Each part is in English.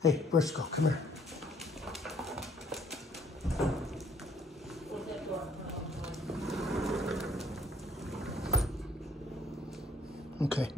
Hey, Briscoe, come here. Okay,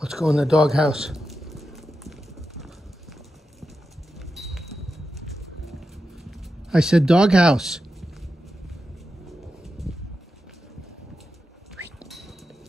let's go in the doghouse. I said doghouse.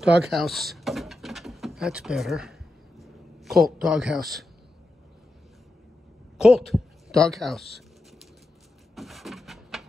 Doghouse. That's better. Colt, doghouse. Colt, doghouse.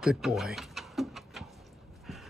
Good boy.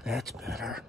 That's better.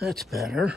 That's better.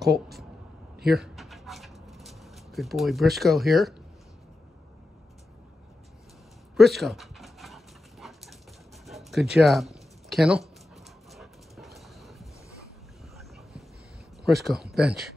Colt, here. Good boy. Briscoe, here. Briscoe. Good job. Kennel. Briscoe, bench.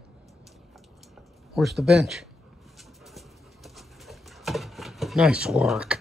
Where's the bench? Nice work.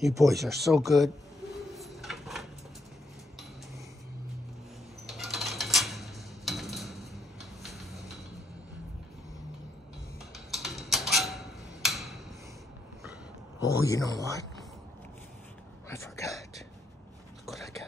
You boys are so good. Oh, you know what? I forgot. Look what I got.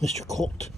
Mr. Colt.